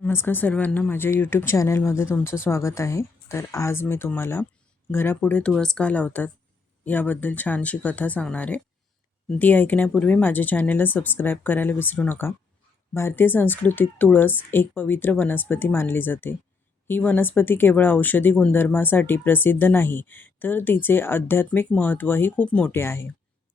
नमस्कार सर्वांना माझ्या यूट्यूब चॅनलमध्ये तुमचं स्वागत आहे. तर आज मी तुम्हाला घरापुढे तुळस का लावतात याबद्दल छानशी कथा सांगणार आहे. ती ऐकण्यापूर्वी माझ्या चॅनलला सबस्क्राईब करायला विसरू नका. भारतीय संस्कृतीत तुळस एक पवित्र वनस्पती मानली जाते. ही वनस्पती केवळ औषधी गुणधर्मासाठी प्रसिद्ध नाही तर तिचे आध्यात्मिक महत्त्वही खूप मोठे आहे.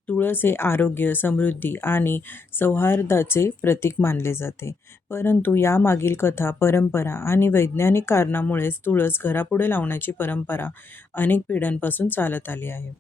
तुळस हे आरोग्य समृद्धी आणि सौहार्दाचे प्रतीक मानले जाते. परंतु यामागील कथा परंपरा आणि वैज्ञानिक कारणामुळेच तुळस घरापुढे लावण्याची परंपरा अनेक पिढ्यांपासून चालत आली आहे.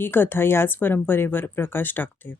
ही कथा याच परंपरेवर प्रकाश टाकते.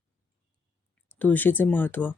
तुळशीचे महत्त्व.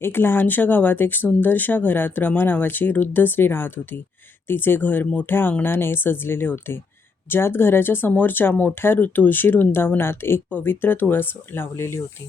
एक लहानशा गावात एक सुंदरशा घरात रमा नावाची वृद्ध स्त्री राहत होती. तिचे घर मोठ्या अंगणाने सजलेले होते. ज्यात घराच्या समोरच्या मोठ्या तुळशी वृंदावनात एक पवित्र तुळस लावलेली होती.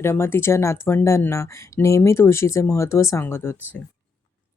रमा तिच्या नातवंडांना नेहमी तुळशीचे महत्त्व सांगत होते.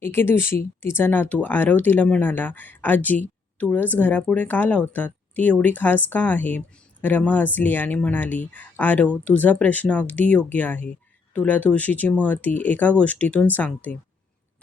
एके दिवशी तिचा नातू आरव तिला म्हणाला आजी तुळस घरापुढे का लावतात? ती एवढी खास का आहे? रमा हसली आणि म्हणाली आरव तुझा प्रश्न अगदी योग्य आहे. तुला तुळशीची महती एका गोष्टीतून सांगते.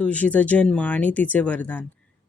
तुळशीचा जन्म आणि तिचे वरदान.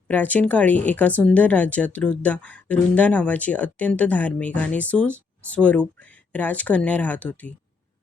प्राचीन काळी एका सुंदर राज्यात रुद्दा रुंदा नावाची अत्यंत धार्मिक आणि सुस्वरूप राजकन्या राहत होती.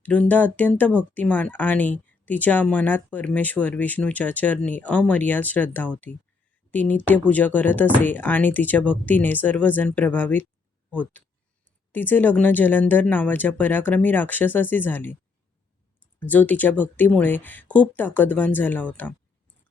रुंदा अत्यंत भक्तिमान आणि तिच्या मनात परमेश्वर विष्णूच्या चरणी अमर्याद श्रद्धा होती. ती नित्य पूजा करत असे आणि तिच्या भक्तीने सर्वजण प्रभावित होत. तिचे लग्न जलंधर नावाच्या पराक्रमी राक्षसाशी झाले जो तिच्या भक्तीमुळे खूप ताकदवान झाला होता.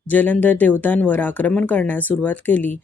जलंधर देवतांवर आक्रमण करण्यास सुरुवात केली.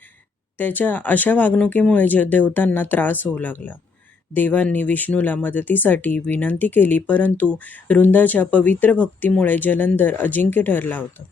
त्याच्या अशा वागणुकीमुळे ज देवतांना त्रास होऊ लागला. देवांनी विष्णूला मदतीसाठी विनंती केली परंतु वृंदाच्या पवित्र भक्तीमुळे जलंधर अजिंक्य ठरला होता.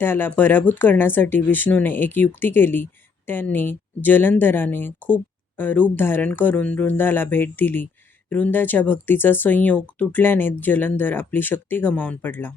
त्याला पराभूत करण्यासाठी विष्णूने एक युक्ती केली. त्यांनी जलंधराने खूप रूप धारण करून वृंदाला भेट दिली. वृंदाच्या भक्तीचा संयोग तुटल्याने जलंधर आपली शक्ती गमावून पडला.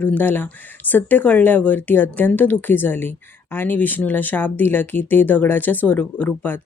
वृंदाला. सत्य कळल्यावर ती अत्यंत दुःखी झाली आणि विष्णूला शाप दिला की ते दगडाच्या स्वरूप रूपात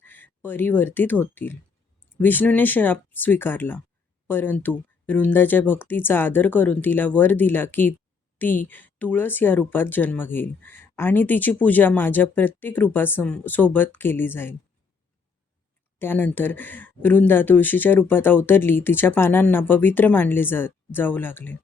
परिवर्तित होतील. विष्णूने शाप स्वीकारला परंतु वृंदाच्या भक्तीचा आदर करून तिला वर दिला की ती तुळस या रूपात जन्म घेईल आणि तिची पूजा माझ्या प्रत्येक रूपासम सोबत केली जाईल. त्यानंतर वृंदा तुळशीच्या रूपात अवतरली तिच्या पानांना पवित्र मानले जा जाऊ लागले.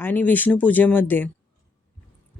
आणि विष्णुपूजेमध्ये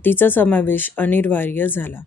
तिचा समावेश अनिवार्य झाला.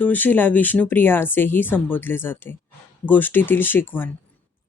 तुळशीला विष्णुप्रिया असेही संबोधले जाते. गोष्टीतील शिकवण.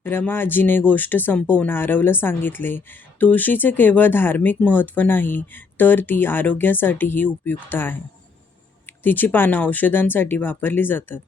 रमा आजीने गोष्ट संपवून आरवला सांगितले तुळशीचे केवळ धार्मिक महत्त्व नाही तर ती आरोग्यासाठीही उपयुक्त आहे. तिची पानं औषधांसाठी वापरली जातात.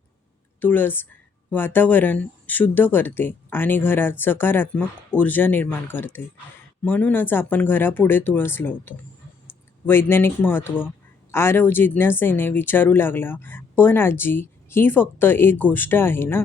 तुळस वातावरण शुद्ध करते आणि घरात सकारात्मक ऊर्जा निर्माण करते. म्हणूनच आपण घरापुढे तुळस लावतो वैज्ञानिक महत्त्व आरव जिज्ञासेने विचारू लागला पण आजी ही फक्त एक गोष्ट आहे ना?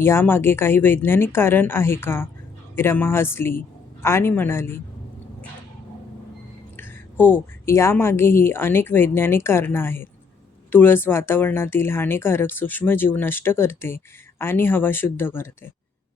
यामागे काही वैज्ञानिक कारण आहे का? रमा हसली आणि म्हणाली हो यामागेही अनेक वैज्ञानिक कारणं आहेत. तुळस वातावरणातील हानिकारक सूक्ष्मजीव नष्ट करते आणि हवा शुद्ध करते.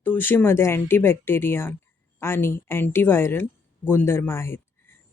तुळशीमध्ये अँटीबॅक्टेरियल आणि अँटीव्हायरल गुणधर्म आहेत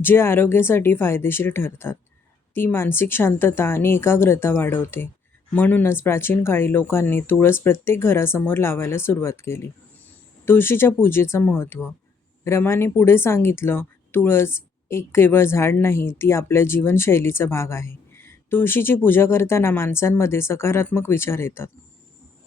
जे आरोग्यासाठी फायदेशीर ठरतात. ती मानसिक शांतता आणि एकाग्रता वाढवते. म्हणूनच प्राचीन काळी लोकांनी तुळस प्रत्येक घरासमोर लावायला सुरुवात केली. तुळशीच्या पूजेचं महत्त्व. रमाने पुढे सांगितलं तुळस एक केवळ झाड नाही ती आपल्या जीवनशैलीचा भाग आहे. तुळशीची पूजा करताना माणसांमध्ये सकारात्मक विचार येतात.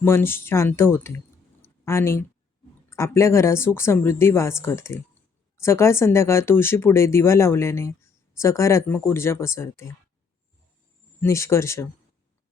मन शांत होते आणि आपल्या घरात सुख समृद्धी वास करते. सकाळ संध्याकाळ तुळशीपुढे दिवा लावल्याने सकारात्मक ऊर्जा पसरते. निष्कर्ष.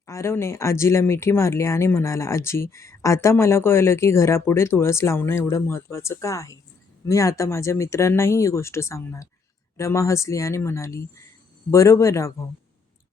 आरवने आजीला मिठी मारली आणि म्हणाला आजी आता मला कळलं की घरापुढे तुळस लावणं एवढं महत्त्वाचं का आहे? मी आता माझ्या मित्रांनाही ही गोष्ट सांगणार. रमा हसली आणि म्हणाली बरोबर राघव.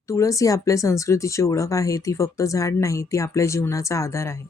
तुळस ही आपल्या संस्कृतीची ओळख आहे ती फक्त झाड नाही ती आपल्या जीवनाचा आधार आहे.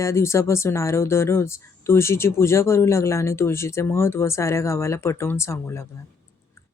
त्या दिवसापासून आरव दररोज तुळशीची पूजा करू लागला आणि तुळशीचे महत्त्व साऱ्या गावाला पटवून सांगू लागला.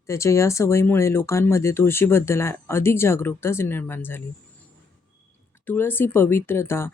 त्याच्या या सवयीमुळे लोकांमध्ये तुळशीबद्दल अधिक जागरूकता निर्माण झाली. तुळस ही पवित्रता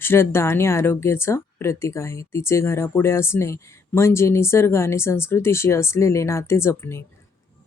श्रद्धा आणि आरोग्याचं प्रतीक आहे. तिचे घरापुढे असणे म्हणजे निसर्ग आणि संस्कृतीशी असलेले नाते जपणे.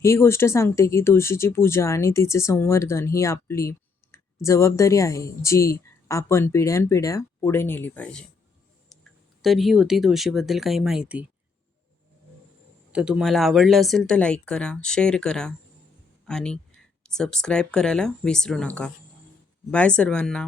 ही गोष्ट सांगते की तुळशीची पूजा आणि तिचे संवर्धन ही आपली जबाबदारी आहे जी आपण पिढ्यानपिढ्या पुढे नेली पाहिजे. तर ही होती तुळशीबद्दल काही माहिती. तर तुम्हाला आवडलं असेल तर लाईक करा शेअर करा आणि सबस्क्राईब करायला विसरू नका. बाय सर्वांना.